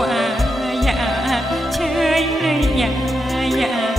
ว่าอย่าเชยอยาอย่า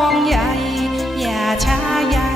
องใหญ่ อย่าช้าใหญ่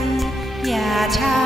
อย่าช้า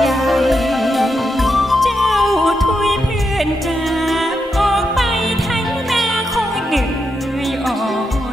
ใหญ่ เจ้าถุยเพื่อนจาออกไปท้ทยน้าคงเหนื่อยอ่อ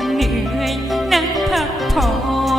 นเหนื่อย นั่งพักผ่อ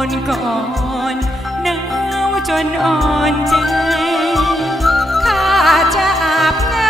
นก่อนหนาวจนอ่อนใจข้าจะอาบน้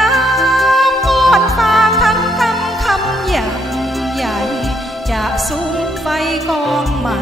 ำบอนฟางทั้งคำคำใหญ่ใหญ่ จะสุ้มไฟกองใหม่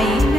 i sair.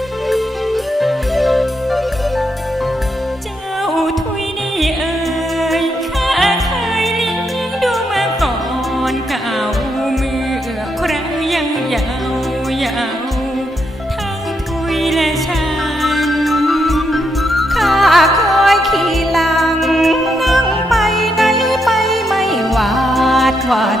วัน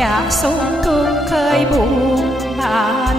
จากสุขทุกข์เคยบุกบาน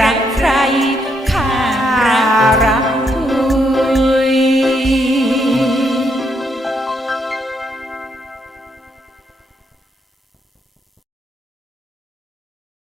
รักใคร